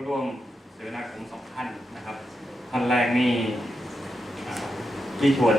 ผู้ร่วมเสวนาของสองท่านนะครับท่านแรกนี่อ่าพี่ชวน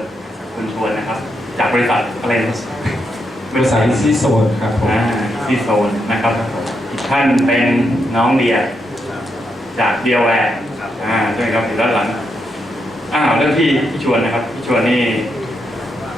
คุณชวนนะครับ จากบริษัทอะไรนะบริษัทอิซี่โซนครับผมอ่าซีโซนนะครับอีกท่านเป็นน้องเดียจากเดียวแวร์อ่าใช่ไหมครับอยู่ด้านหลังอ้าวเรื่องที่พี่ชวนนะครับพี่ชวนนี่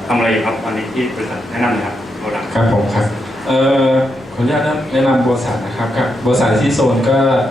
ทำอะไรอยู่ครับตอนนี้ที่บริษัทแนะนำหน่อยครับโปรดักต์ครับผมครับเอ่อขออนุญาตแนะนำบริษัทนะครับครับบริษัทอิซี่โซนก็เอ่อ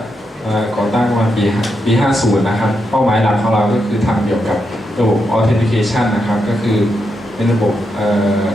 ก่อตั้งมาปีปี 50 นะครับ เป้าหมายหลักของเราก็คือทำเกี่ยวกับระบบ authentication นะครับ ก็คือเป็นระบบ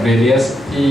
radius ที่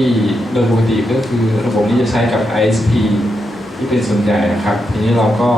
โดยปกติก็คือระบบนี้จะใช้กับ ISP ที่เป็นส่วนใหญ่นะครับ ทีนี้เราก็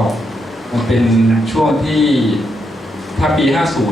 มันเป็นช่วงที่ถ้าปี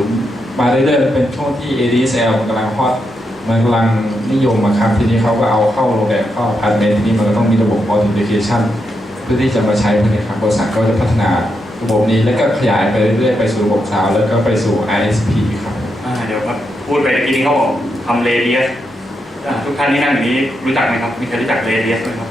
50 มาเรื่อยๆเป็นช่วงที่ ADSL กำลังฮอตมันกำลังนิยมอะครับ ทีนี้เขาก็เอาเข้าโรงแรมเข้าพาร์ตเมนต์ทีนี้มันก็ต้องมีระบบ authentication พื่อที่จะมาใช้พนีครับบริษัทก็จะพัฒนาระบบนี้แล้วก็ขยายไปเรื่อยๆไปสู่ระบบคลาวด์แล้วก็ไปสู่ ISP ครับเดี๋ยวพูดไปเมื่อกี้นี้เขาบอกทำเรเดียสทุกท่านที่นั่งอยู่นี้รู้จักไหมครับมีใครรู้จักเรเดียสไหมครับ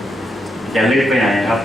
อย่าลึกไปไหนครับ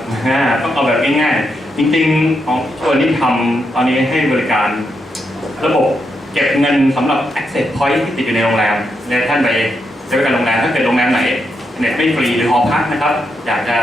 ต้องเอาแบบง่ายๆจริงๆของชวนนี่ทำตอนนี้ให้บริการ ระบบเก็บเงินสำหรับ access point ที่ติดอยู่ในโรงแรมแล้วท่านไปใช้บริการโรงแรมถ้าเกิดโรงแรมไหนเน็ตไม่ฟรีหรือหอพักนะครับ อยากจะ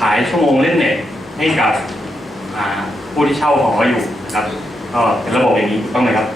ขายชั่วโมงเล่นเน็ตให้กับอ่าผู้ที่เช่าหออยู่นะครับ ก็เป็นระบบอย่างนี้ถูกต้องไหมครับ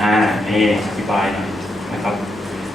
อ่านี่อธิบายหน่อยนะครับ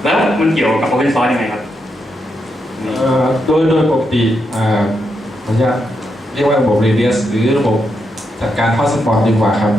แล้วมันเกี่ยวกับ Open Source ยังไงครับนี่เอ่อโดยโดยปกติอ่าขออนุญาตเรียกว่าระบบ Radius หรือระบบจัดการฮอตสปอตดีกว่าครับ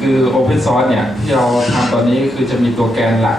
คือ Open Source เนี่ย ที่เราทำตอนนี้ก็คือจะมีตัวแกนหลัก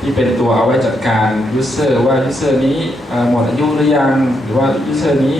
ที่เป็นตัวเอาไว้จัดการ User ว่า User นี้เอ่อหมดอายุหรือยัง หรือว่า User นี้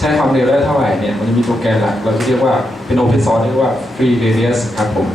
ใช้ความเร็วได้เท่าไหร่เนี่ยมันจะมีตัวแกนหลักเราจะเรียกว่าเป็น Open Source เรียกว่า Free Radius ครับผม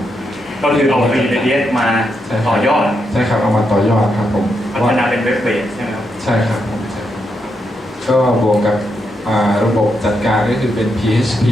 ก็คือเอา Free Radius มาใช่ครับต่อยอดใช่ครับเอามาต่อยอดครับผมพัฒนาเป็นเว็บเบสใช่ไหมครับใช่ครับผมใช่ครับก็บวกกับอ่าระบบจัดการก็คือเป็น PHP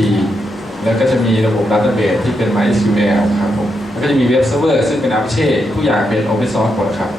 แล้วก็จะมีระบบ Database ที่เป็น MySQL ครับผมแล้วก็จะมีเว็บเซิร์ฟเวอร์ซึ่งเป็น Apache ทุกอย่างเป็น Open Source หมดครับ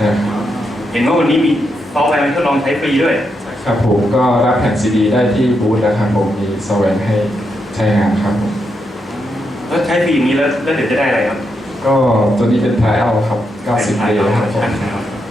นะครับเห็นว่าวันนี้มีซอฟต์แวร์ทดลองใช้ฟรีด้วย ครับผมก็รับแผ่นซีดีได้ที่บูธนะครับผมมีซอฟต์แวร์ให้ใช้งานครับผมแล้วใช้ฟรีอย่างนี้แล้วแล้วเดี๋ยวจะได้อะไรครับก็ตัวนี้เป็น trial ครับ 90 day ครับผม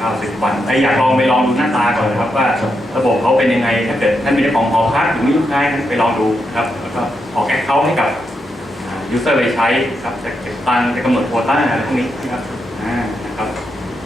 90วันไออยากลองไปลองดูหน้าตาก่อนนะครับ ว่าครับ ระบบเขาเป็นยังไง ถ้าเกิดท่านมีเจ้าของหอพักหรือมีลูกค้าไปลองดูนะครับแล้วก็ออกแอคเคาท์ให้กับยูเซอร์ไปใช้ครับจะเก็บตังค์จะกำหนดโควต้าอะไรพวกนี้นะครับอ่านะครับ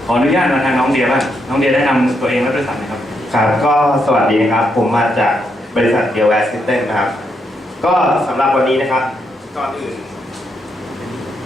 ขออนุญาตมาทางน้องเดียบ้างน้องเดียได้นำตัวเองและบริษัทหนะครับ ครับก็สวัสดีนะครับ ผมมาจากบริษัทเดียวแวร์ซิสเต็มนะครับ ก็สำหรับวันนี้นะครับก่อนอื่น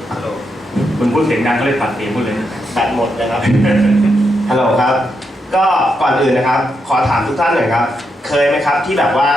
ฮัลโหลคุณพูดเสียงดังก็เลยตัดเสียงพูดเลยนะแบตหมดนะครับ ฮัลโหลครับ ก็ก่อนอื่นนะครับ ขอถามทุกท่านหน่อยครับ เคยไหมครับที่แบบว่า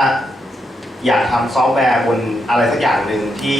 อยากทำซอฟต์แวร์บนอะไรสักอย่างหนึ่งที่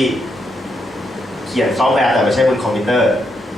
เขียนซอฟต์แวร์แต่ไม่ใช่บนคอมพิวเตอร์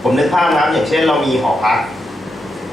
ผมนึกภาพนะครับอย่างเช่นเรามีหอพัก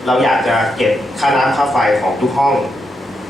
เราอยากจะเก็บค่าน้ำค่าไฟของทุกห้อง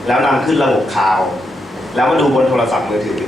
แล้วนำขึ้นระบบคลาวด์แล้วมาดูบนโทรศัพท์มือถือ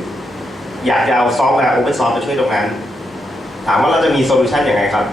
อยากจะเอาซอฟต์แวร์ Open Source ไปช่วยตรงนั้น ถามว่าเราจะมีโซลูชันอย่างไรครับ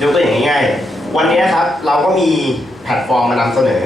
ยกตัวอย่างง่ายๆ วันนี้ครับเราก็มีแพลตฟอร์มมานำเสนอ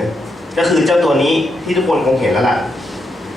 ก็คือเจ้าตัวนี้ที่ทุกคนคงเห็นแล้วล่ะ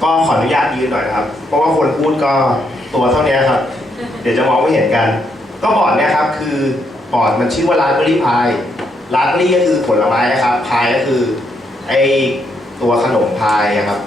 ก็ขออนุญาตยืนหน่อยนะครับ เพราะว่าคนพูดก็ตัวเท่านี้ครับ เดี๋ยวจะมองไม่เห็นกัน ก็บอร์ดเนี่ยครับคือบอร์ดมันชื่อว่า Raspberry Pi Raspberry ก็คือผลไม้นะครับ Pi ก็คือ ไอตัวขนมพายอะครับ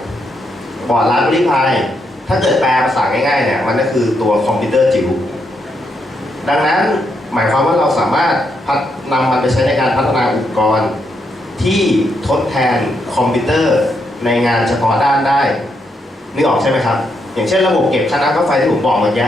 บอร์ด Raspberry Pi ถ้าเกิดแปลภาษาง่ายๆเนี่ยมันก็คือตัวคอมพิวเตอร์จิ๋วดังนั้นหมายความว่าเราสามารถพัฒนำมันไปใช้ในการพัฒนาอุปกรณ์ ที่ทดแทนคอมพิวเตอร์ในงานเฉพาะด้านได้นึกออกใช่ไหมครับ อย่างเช่นระบบเก็บค่าน้ำค่าไฟที่ผมบอกเมื่อกี้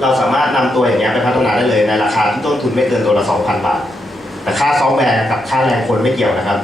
เราสามารถนำตัวอย่างเงี้ยไปพัฒนาได้เลยในราคาที่ต้นทุนไม่เกินตัวละ2,000 บาท แต่ค่าซอฟต์แวร์กับค่าแรงคนไม่เกี่ยวนะครับ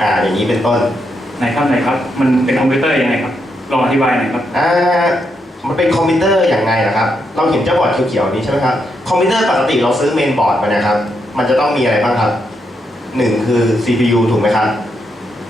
อ่า อย่างนี้เป็นต้นไหนครับไหนครับ มันเป็นคอมพิวเตอร์ยังไงครับลองอธิบายหน่อยครับ อ่า มันเป็นคอมพิวเตอร์อย่างไงนะครับ เราเห็นเจ้าบอร์ดเขียวๆนี้ใช่ไหมครับ คอมพิวเตอร์ปกติเราซื้อเมนบอร์ดมานะครับ มันจะต้องมีอะไรบ้างครับหนึ่งคือ CPU ถูกไหมครับ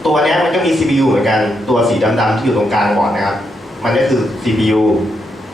ตัวเนี้ยมันก็มี CPU เหมือนกัน ตัวสีดำๆที่อยู่ตรงกลางบอร์ดนะครับ มันก็คือ CPU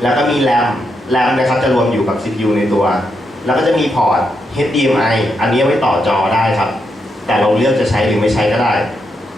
แล้วก็มี RAM RAM นะครับจะรวมอยู่กับ CPU ในตัว แล้วก็จะมีพอร์ต HDMI อันนี้เอาไว้ต่อจอได้ครับ แต่เราเลือกจะใช้หรือไม่ใช้ก็ได้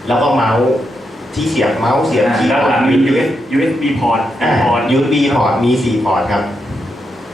แล้วก็เมาส์ที่เสียบเมาส์เสียบอ่าคีย์ด้านบอหลัร์งดมี USB USB USB port อ่า พอร์ต USB พอร์ตมีสี่พอร์ตครับ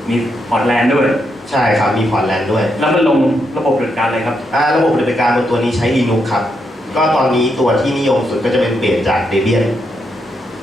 มีพอร์ตแลนด้วย ใช่ครับ มีพอร์ตแลนด้วยแล้วมันลงระบบปฏิบัติการอะไรครับ อ่าระบบปฏิบัติการบนตัวนี้ใช้ Linux ครับ ก็ตอนนี้ตัวที่นิยมสุดก็จะเป็นเบสจาก Debian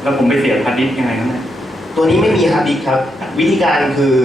แล้วผมไปเสียบฮาร์ดดิสก์ยังไงครับเนี่ย ตัวนี้ไม่มีฮาร์ดดิสก์ครับ วิธีการคือ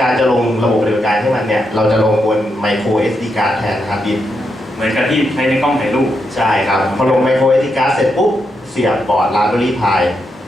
การจะลงระบบปฏิบัติการให้มันเนี่ย เราจะลงบน micro SD card แทนฮาร์ดดิสก์เหมือนกับที่ใช้ในกล้องถ่ายรูป ใช่ครับ พอลง micro SD card เสร็จปุ๊บ เสียบบอร์ด Raspberry Pi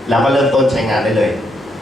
แล้วก็เริ่มต้นใช้งานได้เลย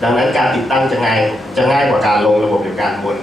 ดังนั้นการติดตั้งจะง่ายจะง่ายกว่าการลงระบบปฏิบัติการบน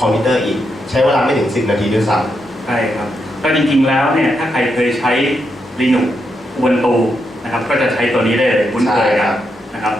คอมพิวเตอร์อีก ใช้เวลาไม่ถึง 10 นาทีด้วยซ้ำใช่ครับก็จริงๆแล้วเนี่ยถ้าใครเคยใช้ Linux Ubuntu นะครับก็จะใช้ตัวนี้ได้เลยคุ้นเคยใช่คครัรับบนะครับ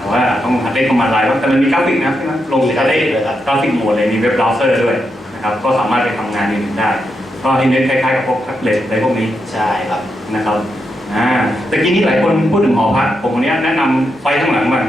แต่ว่าต้องหัดเล่นคอมมานด์ไลน์บ้างแต่มันมีกราฟิกนะใช่ไหมลงมีจะได้กราฟิกด้วยครับกราฟิกโหมดเลยมีเว็บเบราว์เซอร์ด้วยนะครับก็สามารถไปทำงานอื่นๆได้ ก็ให้เน้นคล้ายๆกับพวกแท็บเล็ตอะไรพวกนี้ใช่ครับนะครับอ่าแต่กี้นี้หลายคนพูดถึงหอพักผมวันนี้แนะนำไฟข้างหลังบ้าง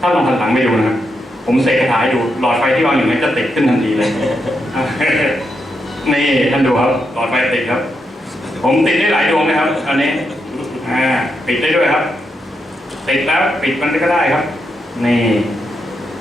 ถ้าลองหันหลังไปดูนะครับผมเสกคาถาให้ดูหลอดไฟที่วางอยู่นี้จะติดขึ้นทันทีเลย นี่ท่านดูครับ หลอดไฟติดครับ ผมติดได้หลายดวงนะครับ อันนี้ อ่า ปิดได้ด้วยครับ ติดแล้วปิดมันก็ได้ครับ นี่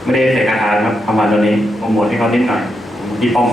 ไม่ได้เสกคาถานะครับทำมาตัวนี้โปรโมทให้เขานิดหน่อยผมที่ป้อม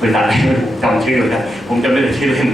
บริษัทอะไรไม่รู้จำชื่อเลยนะผมจำไม่ได้ชื่อเล่น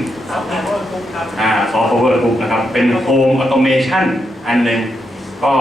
อ่าซอฟต์แวร์กรุ๊ปนะครับ เป็นโฮมออโตเมชันอันหนึ่งก็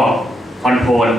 คอนโทรล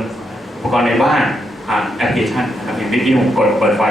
อุปกรณ์ในบ้านผ่านแอปพลิเคชันนะครับอย่างที่ผมกดเปิดไฟ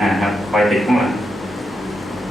นะครับไฟติดข้างหลัง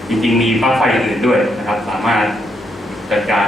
จริงๆมีปลั๊กไฟอื่นด้วยนะครับ สามารถจัดการ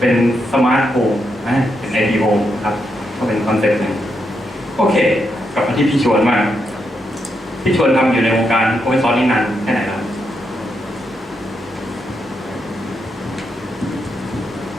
เป็นสมาร์ทโฮม นะเป็นไอทีโฮมครับ ก็เป็นคอนเซ็ปต์หนึ่งโอเค กลับมาที่พี่ชวนมากพี่ชวนทำอยู่ในวงการโอเ n นซอร์นี่นานแค่ไหนแล้ว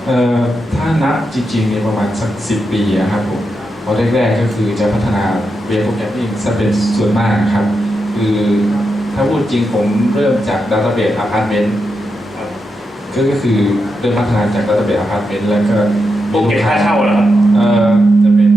เอ่อถ้านับจริงๆเนี่ยประมาณสักสิบปีอะครับผมเพราะแรกๆก็คือจะพัฒนาเวบโปรแกรมมิ่งซะเป็นส่วนมากครับ คือถ้าพูดจริงผมเริ่มจากดัตเตอร์เบสอพาร์ตเมนต์ก็ก็คือเริ่มพัฒนาจากดัตเตอร์เบสอพาร์ตเมนต์แล้วก็ พวกเก็บค่าเช่าเหรอครับเอ่อจะเป็น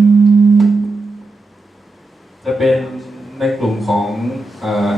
จะเป็นในกลุ่มของเอ่อ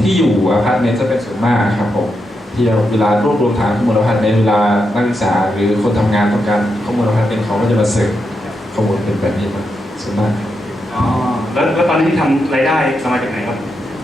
ที่อยู่อพาร์ตเมนต์จะเป็นส่วนมากครับผมที่เวลารวบรวมฐานข้อมูลอพาร์ตเมนต์เวลานักศึกษาหรือคนทำงานต้องการข้อมูลอพาร์ตเมนต์เขาก็จะมาเสิร์ชข้อมูลเป็นแบบนี้มาส่วนมากครับอ๋อแล้วแล้วตอนนี้ที่ทำรายได้มาจากไหนครับ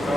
ก็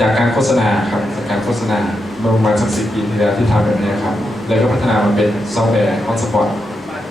จากการโฆษณาครับจากการโฆษณาเมื่อประมาณสักสิบปีที่แล้วที่ทำแบบนี้ครับ แล้วก็พัฒนามาเป็นซอฟต์แวร์ฮอตสปอต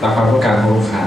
ตามความต้องการของลูกค้า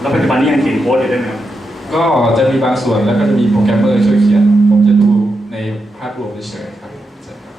แล้วปัจจุบันนี้ยังเขียนโค้ดอยู่ด้วยไหมครับก็จะมีบางส่วนแล้วก็จะมีโปรแกรมเมอร์ช่วยเขียน ผมจะดูในภาพรวมเฉยๆครับใช่ครับ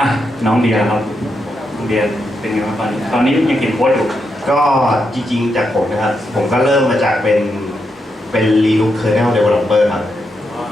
อะน้องเดียครับน้องเดียเป็นไงบ้างตอนนี้ตอนนี้ยังเขียนโค้ดอยู่ก็จริงๆ จากผมนะครับ ผมก็เริ่มมาจากเป็นเป็น Linux kernel developer ครับ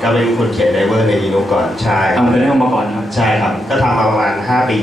ก็เป็นคนเขียนไดเวอร์ใน Linux ก่อนใช่ทำเคยได้มาก่อนนะครับใช่ครับ ก็ทำมาประมาณ 5 ปี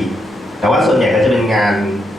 แต่ว่าส่วนใหญ่ก็จะเป็นงาน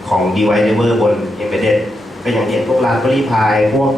ของ device driver บน embedded ก็อย่างเห็นพวก Raspberry Pi พวก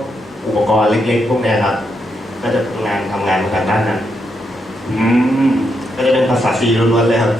อุปกรณ์เล็กๆ พวกเนี้ยครับ ก็จะทำงานทำงานมาทางด้านนั้น อืมก็จะเป็นภาษา C ล้วนๆเลยครับ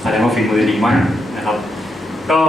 แสดงว่าฝีมือดีมากนะครับ ก็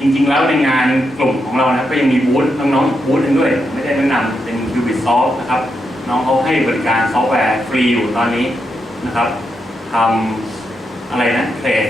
จริงๆแล้วในงานกลุ่มของเรานะครับก็ยังมีบูธน้องๆอีกบูธหนึงด้วย ไม่ได้แนะนำเป็น Ubisoft นะครับ น้องเขาให้บริการซอฟต์แวร์ฟรีอยู่ตอนนี้นะครับทำอะไรนะเทรด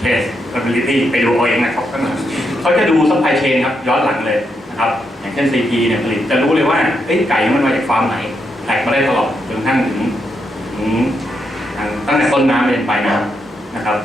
traceability ไปดูเอาเองนะครับเขาจะดู supply chain ครับย้อนหลังเลยนะครับอย่างเช่น CP เนี่ยผลิตจะรู้เลยว่าเอ้ไก่มันมาจากฟาร์มไหนแท็กมาได้ตลอดจนกระทั่งถึงถึงทางตั้งแต่ต้นน้ำเป็นปลายน้ำนะครับ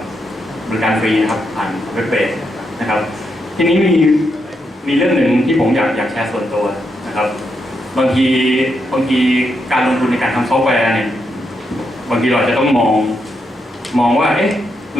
บริการฟรีนะครับผ่านเว็บเบสนะครับ ทีนี้มีมีเรื่องหนึ่งที่ผมอยากอยากแชร์ส่วนตัวนะครับ บางทีบางทีการลงทุนในการทำซอฟต์แวร์เนี่ยบางทีเราจะต้องมอง มองว่า เอ๊ะ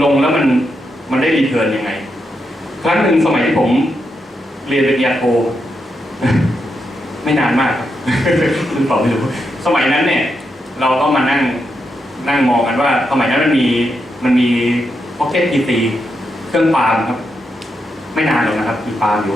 ลงแล้วมันมันได้รีเทิร์นยังไง ครั้งหนึ่งสมัยที่ผมเรียนเปริญญาโท ไม่นานมากครับหรือเปล่าไม่รู้สมัยนั้นเนี่ย เราต้องมานั่งนั่งมองกันว่า สมัยนั้นมันมีมันมีพ็อกเก็ตพีซีเครื่องปาล์มครับ ไม่นานหรอกนะครับ มีปาล์มอยู่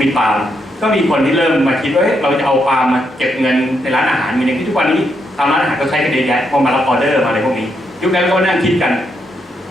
มีปาล์ม ก็มีคนที่เริ่มมาคิดว่าเอ๊ะเราจะเอาปาล์มมาเก็บเงินในร้านอาหารมีอย่างที่ทุกวันนี้ตามร้านอาหารก็ใช้กันเยอะแยะพอมารับออเดอร์มาอะไรพวกนี้ ยุคนั้นก็นั่งคิดกัน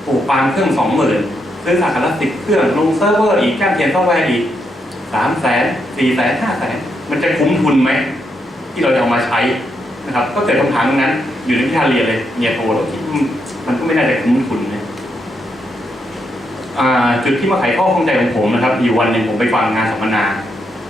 ปลูกปาล์มเครื่องสองหมื่นซื้อสาขาละสิบเครื่องลงเซิร์ฟเวอร์อีกจ้างเขียนซอฟต์แวร์อีกสามแสนสี่แสนห้าแสนมันจะคุ้มทุนไหมที่เราจะเอามาใช้นะครับ ก็เกิดคำถามตรงนั้น อยู่ในวิชาเรียนเลยเนียโทแล้วคิดมันก็ไม่น่าจะคุ้มทุนนะอ่าจุดที่มาไขข้อข้องใจของผมนะครับ อยู่วันหนึ่งผมไปฟังงานสัมมนา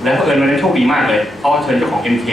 แล้วเผอิญวันนั้นโชคดีมากเลยเพราะว่าเชิญเจ้าของ MK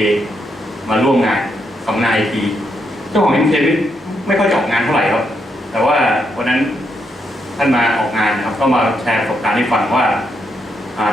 มาร่วมงานสัมมนาไอทีเจ้าของ MK ไม่ไม่ค่อยจออกงานเท่าไหร่ครับ แต่ว่าวันนั้นท่านมาออกงานครับ ก็มาแชร์ประสบการณ์ให้ฟังว่า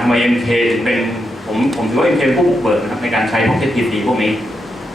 ทำไม MK ถึงเป็นผมผมถือว่า MK เป็นผู้บุกเบิกนะครับในการใช้พวกเทคโนโลยีพวกนี้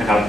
นะครับ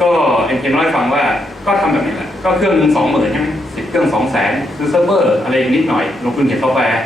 ก็ MK น้อยฟังว่าก็ทำแบบนี้แหละก็เครื่องหนึ่งสองหมื่นใช่ไหมสิบเครื่องสองแสนซื้อเซิร์ฟเวอร์อะไรนิดหน่อยลงทุนเขียนซอฟต์แวร์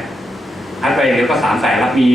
ฮาร์ดแวร์เดียวก็สามแสนแล้วมี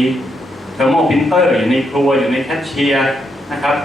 ทอร์โมพิมเตอร์อยู่ในครัวอยู่ในแคชเชียร์นะครับ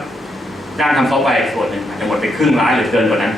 จ้างทำซอฟต์แวร์ส่วนหนึ่งอาจจะหมดไปครึ่งล้านหรือเกินกว่านั้น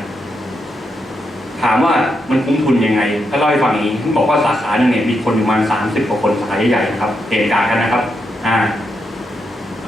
ถามว่ามันคุ้มทุนยังไงถ้าเล่าให้ฟังนี้ท่านบอกว่าสาขาหนึ่งเนี่ยมีคนอยู่ประมาณสามสิบกว่าคนสาขาใหญ่ๆนะครับเกณฑ์การกันนะครับ อ่า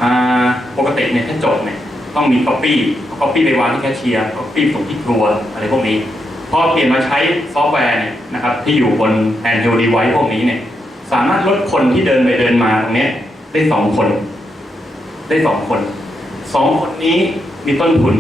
อ่าปกติเนี่ยถ้าจบเนี่ยต้องมี copy copy ไปวางที่แคชเชียร์ copy ส่งที่ครัวอะไรพวกนี้พอเปลี่ยนมาใช้ซอฟต์แวร์เนี่ยนะครับที่อยู่บน handheld device พวกนี้เนี่ยสามารถลดคนที่เดินไปเดินมาตรงเนี้ย ได้สองคน ได้สองคนสองคนนี้มีต้นทุน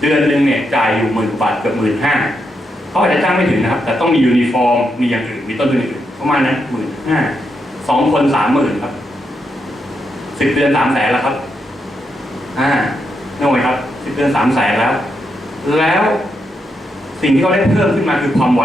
เดือนหนึ่งเนี่ยจ่ายอยู่หมื่นบาทเกือบหมื่นห้าเขาอาจจะจ้างไม่ถึงนะครับ แต่ต้องมียูนิฟอร์มมีอย่างอื่นมีต้นทุนอื่นประมาณนั้นหมื่นห้าสองคนสามหมื่นครับสิบเดือนสามแสนแล้วครับ อ่านึกไหมครับสิบเดือนสามแสนแล้ว แล้วสิ่งที่เขาได้เพิ่มขึ้นมาคือความไว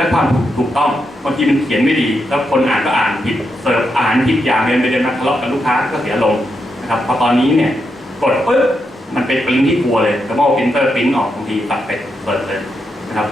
และความถูกถูกต้องบางทีมันเขียนไม่ดี แล้วคนอ่านก็อ่านผิดเสิร์ฟอ่านผิดอย่างเดินไปเดินมาทะเลาะกับลูกค้าก็เสียลงนะครับพอตอนนี้เนี่ยกดปุ๊บมันไปปริ้นที่ครัวเลยแล้วก็พิมพ์เตอร์ปริ้นออกบางทีตัดไปเปิดเลยนะครับ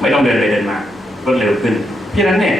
ไม่ต้องเดินไปเดินมารวดเร็วขึ้นเพราะฉะนั้นเนี่ย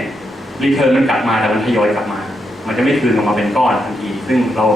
รีเทิร์นมันกลับมาแต่มันทยอยกลับมา มันจะไม่คืนออกมาเป็นก้อนทันที ซึ่งเรา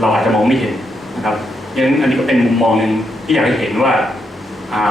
เราอาจจะมองไม่เห็นนะครับดังนั้นอันนี้ก็เป็นมุมมองหนึ่งที่อยากให้เห็นว่า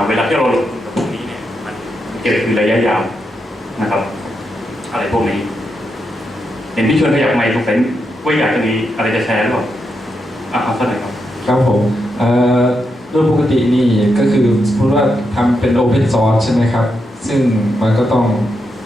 เวลาที่เรา เก็บคือระยะยาวนะครับ อะไรพวกนี้ เห็นพี่ชวนขยับไมค์สงสัยว่าอยากจะมีอะไรจะแชร์หรือเปล่าอะเอาสักหน่อยครับครับผมเอ่อโดยปกตินี่ก็คือสมมติว่าทำเป็น Open Source ใช่ไหมครับ ซึ่งมันก็ต้อง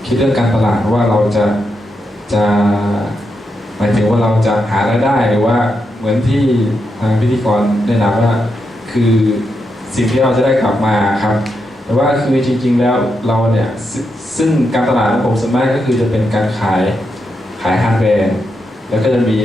คิดเรื่องการตลาดว่าเราจะจะหมายถึงว่าเราจะหารายได้หรือว่าเหมือนที่ทางพิธีกรได้นำว่า คือสิ่งที่เราจะได้กลับมาครับ แต่ว่าคือจริง ๆ แล้วเราเนี่ยซึ่งการตลาดของผมส่วนมากก็คือจะเป็นการขายขายฮาร์ดแวร์แล้วก็จะมี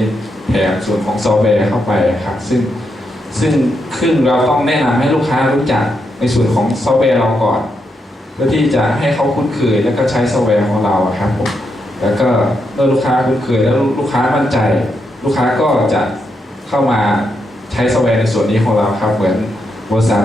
แถมส่วนของซอฟต์แวร์เข้าไปครับซึ่งซึ่งซึ่งเราต้องแนะนำให้ลูกค้ารู้จักในส่วนของซอฟต์แวร์เราก่อนเพื่อที่จะให้เขาคุ้นเคยแล้วก็ใช้ซอฟต์แวร์ของเราครับผมแล้วก็เมื่อลูกค้าคุ้นเคยแล้วลูกค้ามั่นใจ ลูกค้าก็จะเข้ามาใช้ซอฟต์แวร์ในส่วนนี้ของเราครับเหมือน บริษัท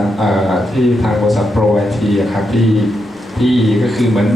ที่ทางบริษัทโปรไอทีครับที่ที่ก็คือเหมือน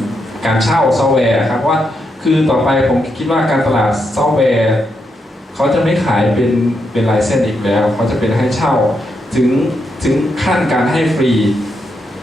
การเช่าซอฟต์แวร์ครับว่าคือต่อไปผมคิดว่าการตลาดซอฟต์แวร์เขาจะไม่ขายเป็นเป็นลเซนส์อีกแล้วเขาจะเป็นให้เช่า ถึงถึงขั้นการให้ฟรี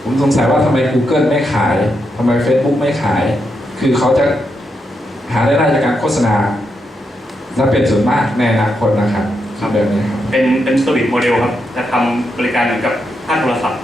ผมสงสัยว่าทำไม Google ไม่ขายทำไม Facebook ไม่ขาย คือเขาจะหารายได้จากการโฆษณาและเป็นส่วนมากในอนาคตนะครับ ครับแบบนี้ครับเป็นเป็นสวิตโมเดลครับ จะทำบริการเหมือนกับค่าโทรศัพท์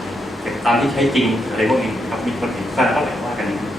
ตามที่ใช้จริงอะไรพวกนี้ครับ มีคนเห็นค่าเท่าไหร่ว่ากันอย่างนั้น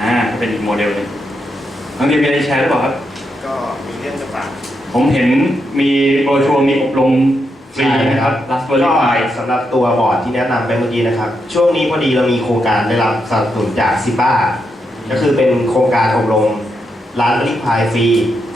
อ่าเป็นอีกโมเดลเลยน้องเดียมีอะไรแชร์หรือเปล่าครับ ก็มีเรื่องจะฝาก ผมเห็นมีโบรชัวร์มีอบรมฟรีนะครับรัสเบอร์ก็รี่ไพสำหรับตัวบอร์ดที่แนะนำไปเมื่อกี้นะครับ ช่วงนี้พอดีเรามีโครงการได้รับสนับสนุนจากซิบ้าก็คือเป็นโครงการอบรม ร้านบริพายฟรี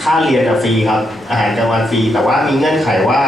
ค่าเรียนอะฟรีครับ อาหารกลางวันฟรี แต่ว่ามีเงื่อนไขว่า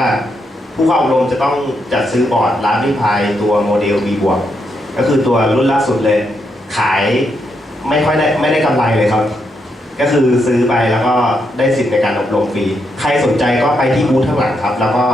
ผู้เข้าอบรมจะต้องจัดซื้อบอร์ดร้านบริพายตัวโมเดล V บวก ก็คือตัวรุ่นล่าสุดเลย ขายไม่ค่อยได้ไม่ได้กำไรเลยครับ ก็คือซื้อไปแล้วก็ได้สิทธิ์ในการอบรมฟรี ใครสนใจก็ไปที่บูธข้างหลังครับ แล้วก็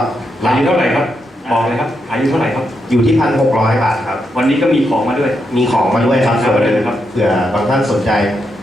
ขายอยู่เท่าไหร่ครับ บอกเลยครับขายอยู่เท่าไหร่ครับ อยู่ที่พันหกร้อยบาทครับ วันนี้ก็มีของมาด้วย มีของมาด้วยครับครับส่วนหนึ่งครับเผื่อบางท่านสนใจ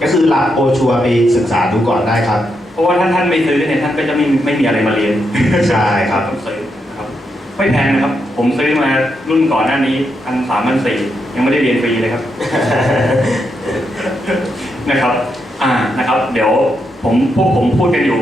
ก็คือรับโอชัวร์ไปศึกษาดูก่อนได้ครับ เพราะว่าถ้าท่านไม่ซื้อเนี่ยท่านก็จะไม่ไม่มีอะไรมาเรียนใช่ครับต้องซื้อนะครับไม่แพงนะครับ ผมซื้อมารุ่นก่อนหน้านี้พันสามพันสี่ยังไม่ได้เรียนฟรีเลยครับ นะครับ อ่านะครับ เดี๋ยวผมพวกผมพูดกันอยู่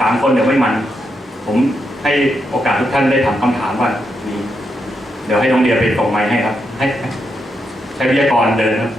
สามคนเดี๋ยวไม่มัน ผมให้โอกาสทุกท่านได้ถามคำถามก่อนนี่เดี๋ยวให้น้องเดียไปส่งไมค์ให้ครับให้ ใช้วิทยากรเดินครับ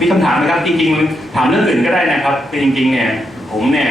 มีคำถามไหมครับ จริง ๆ ถามเรื่องอื่นก็ได้นะครับคือจริง ๆ เนี่ย ผมเนี่ย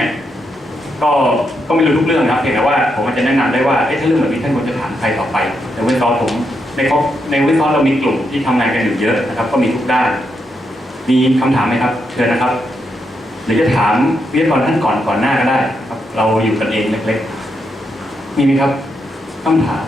ก็ก็ไม่รู้ทุกเรื่องนะครับเพียงแต่ว่าผมอาจจะแนะนำได้ว่าเอ๊ะถ้าเรื่องแบบนี้ท่านควรจะถามใครต่อไป แต่เว้นตอนผมในครอบในวิศวะเรามีกลุ่มที่ทำงานกันอยู่เยอะนะครับ ก็มีทุกด้าน มีคำถามไหมครับ เชิญนะครับ หรือจะถามวิทยากรท่านก่อนก่อนหน้าก็ได้ ครับ เราอยู่กันเองเล็กๆมีไหมครับคำถาม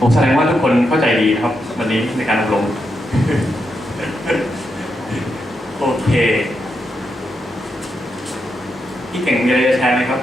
ผมแสดงว่าทุกคนเข้าใจดีนะครับ วันนี้ในการอบรมโอเคพี่เก่งมีอะไรจะแชร์ไหมครับ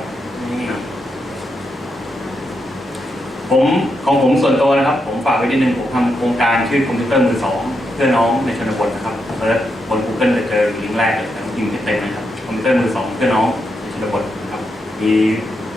ผมของผมส่วนตัวนะครับ ผมฝากไว้นิดนึงผมทำโครงการชื่อคอมพิวเตอร์มือสองเพื่อน้องในชนบทนะครับเซิร์ชบน Google จะเจอลิงก์แรกเลยแต่ต้งพิมเต็มนะครับคอมพิวเตอร์มือสองเพื่อน้องในชนบทนะครับมี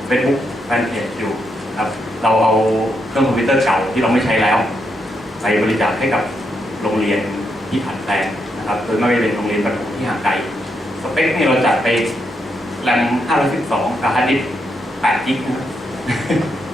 Facebook แฟนเพจอยู่ครับ เราเอาเครื่องคอมพิวเตอร์เก่าที่เราไม่ใช้แล้ว ไปบริจาคให้กับโรงเรียนที่ผ่านแปลงนะครับโดยไม่เป็นโรงเรียนประถมที่ห่างไกล สเปคนี่เราจัดไปแรม512กับฮาร์ดดิสก์8กิกนะครับ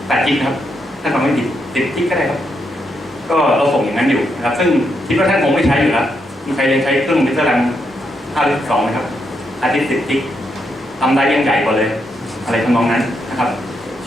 8กิกนะครับถ้าทำไม่ผิด10กิกก็ได้ครับ ก็เราส่งอย่างนั้นอยู่นะครับ ซึ่งคิดว่าท่านคงไม่ใช้อยู่แล้วมีใครยังใช้เครื่องมิเตอร์แรม512ไหมครับฮาร์ดดิสก์10กิกทำได้ยังใหญ่กว่าเลย อะไรทำนองนั้นนะครับ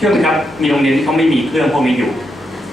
ชื่อไหมครับมีโรงเรียนที่เขาไม่มีเครื่องพวกนี้อยู่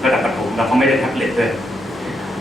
ระดับประถมแล้วเขาไม่ได้แท็บเล็ตด้วย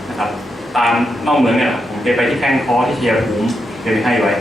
นะครับ ตามนอกเมืองเนี่ยผมเคยไปที่แท่งคอที่เชียร์ภูมิเคยไปให้ไว้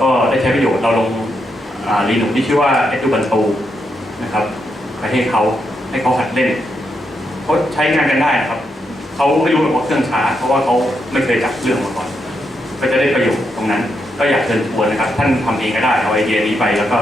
ก็ได้ใช้ประโยชน์เราลงลีนุกที่ชื่อว่าเอตูบันตูนะครับไปให้เขาให้เขาหัดเล่นเขาใช้งานกันได้ครับเขาไม่รู้หรอกว่าเครื่องช้าเพราะว่าเขาไม่เคยจับเครื่องมาก่อน ก็จะได้ประโยชน์ตรงนั้น ก็อยากเชิญชวนนะครับ ท่านทำเองก็ได้เอาไอเดียนี้ไปแล้วก็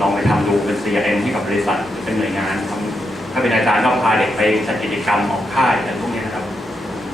ลองไปทำดูเป็น CRM ให้กับบริษัทหรือเป็นหน่วยงานทำถ้าเป็นอาจารย์ก็พาเด็กไปจัดกิจกรรมออกค่ายอะไรพวกนี้นะครับ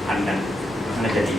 พันกันน่าจะดี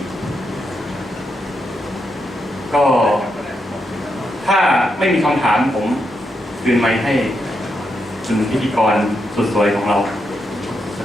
ก็ถ้าไม่มีคำถามผมคืนไมค์ให้คุณพิธีกรสุดสวยของเรา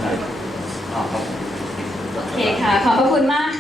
ได้อ่าครับโอเคค่ะ ขอบพระคุณมาก